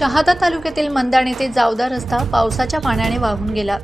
शहादा तालुक्यातील मंदाण येथे जावदा रस्ता पावसाच्या पाण्याने वाहून गेला.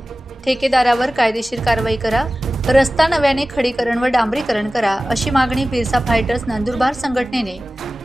ठेकेदारावर कायदेशीर कारवाई करा रस्ता नव्याने खडीकरण व डांबरीकरण करा अशी मागणी बिरसा फायटर्स नंदुरबार संघटनेने.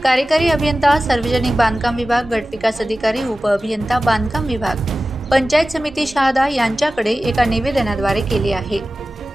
कार्यकारी अभियंता सार्वजनिक बांधकाम विभाग गटविकास अधिकारी उपअभियंता बांधकाम विभाग पंचायत समिती शहादा यांच्याकडे एका निवेदनाद्वारे केली आहे.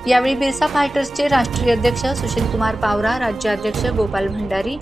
यावेळी बिरसा फायटर्सचे राष्ट्रीय अध्यक्ष सुशीलकुमार पावरा राज्याध्यक्ष गोपाल भंडारी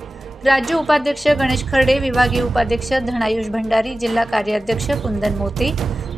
राज्य उपाध्यक्ष गणेश खर्डे विभागीय उपाध्यक्ष धनायुष भंडारी जिल्हा कार्याध्यक्ष कुंदन मोते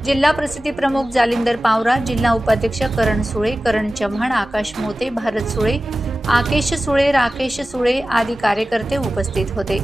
जिल्हा प्रसिद्धी प्रमुख जालिंदर पावरा जिल्हा उपाध्यक्ष करण सुळे करण चव्हाण आकाश मोते भारत सुळे आकेश सुळे राकेश सुळे आदी कार्यकर्ते उपस्थित होते.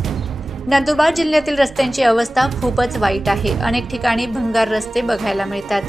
नंदुरबार जिल्ह्यातील रस्त्यांची अवस्था खूपच वाईट आहे. अनेक ठिकाणी भंगार रस्ते बघायला मिळतात.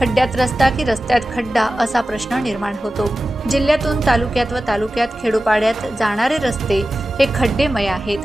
खड्ड्यात रस्ता की रस्त्यात खड्डा असा प्रश्न निर्माण होतो. जिल्ह्यातून तालुक्यात व तालुक्यात खेडोपाड्यात जाणारे रस्ते हे खड्डेमय आहेत.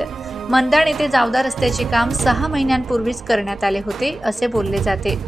मंदाण येथे जावदा रस्त्याचे काम सहा महिन्यांपूर्वीच करण्यात आले होते असे बोलले जाते.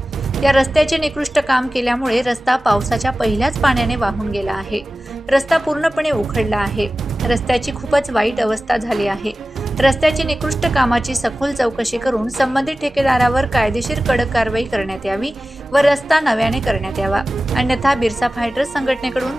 या रस्त्याचे निकृष्ट काम केल्यामुळे रस्ता पावसाच्या पहिल्याच पाण्याने वाहून गेला आहे. रस्ता पूर्णपणे उखडला आहे. रस्त्याची खूपच वाईट अवस्था झाली आहे. रस्त्याची निकृष्ट कामाची सखोल चौकशी करून संबंधित ठेकेदारावर कायदेशीर कडक कारवाई करण्यात यावी व रस्ता नव्याने करण्यात यावा. अन्यथा बिरसा फायटर्स संघटनेकडून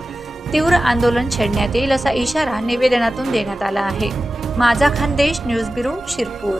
तीव्र आंदोलन छेडण्यात येईल असा इशारा निवेदनातून देण्यात आला आहे. माझा खानदेश न्यूज ब्युरो शिरपूर.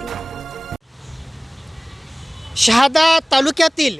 शहादा तालुक्यातील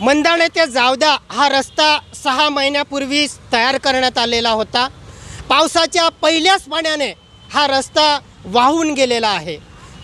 मंदाणे ते जावदा हा रस्ता सहा महिन्यापूर्वीच तयार करण्यात आलेला होता. पावसाच्या पहिल्याच पाण्याने हा रस्ता वाहून गेलेला आहे.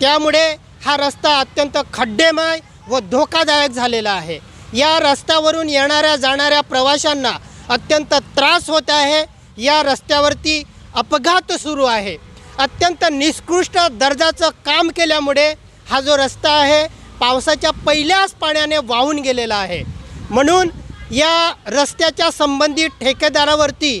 त्यामुळे हा रस्ता अत्यंत खड्डेमय व धोकादायक झालेला आहे. या रस्त्यावरून येणाऱ्या जाणाऱ्या प्रवाशांना अत्यंत त्रास होत आहे. या रस्त्यावरती अपघात सुरू आहे. अत्यंत निकृष्ट दर्जाचं काम केल्यामुळे हा जो रस्ता आहे पावसाच्या पहिल्याच पाण्याने वाहून गेलेला आहे. म्हणून या रस्त्याच्या संबंधित ठेकेदारावरती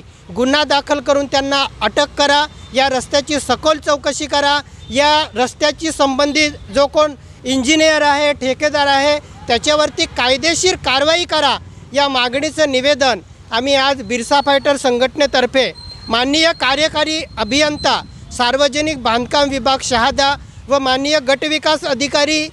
गुन्हा दाखल करून त्यांना अटक करा या रस्त्याची सखोल चौकशी करा या रस्त्याची संबंधित जो कोण इंजिनियर आहे ठेकेदार आहे त्याच्यावरती कायदेशीर कारवाई करा या मागणीचं निवेदन आम्ही आज बिरसा फायटर संघटनेतर्फे माननीय कार्यकारी अभियंता सार्वजनिक बांधकाम विभाग शहादा व माननीय गटविकास अधिकारी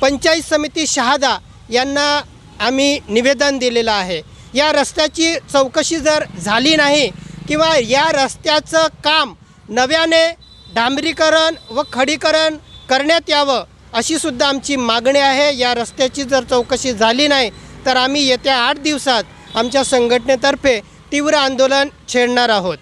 पंचायत समिती शहादा यांना आम्ही निवेदन दिलेलं आहे. या रस्त्याची चौकशी जर झाली नाही किंवा या रस्त्याचं काम नव्याने डांबरीकरण व खडीकरण करण्यात यावं अशी सुद्धा आमची मागणी आहे. या रस्त्याची जर चौकशी झाली नाही तर आम्ही येत्या आठ दिवसात आमच्या संघटनेतर्फे तीव्र आंदोलन छेडणार आहोत.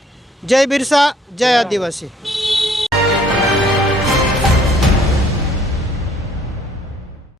जय बिरसा जय आदिवासी.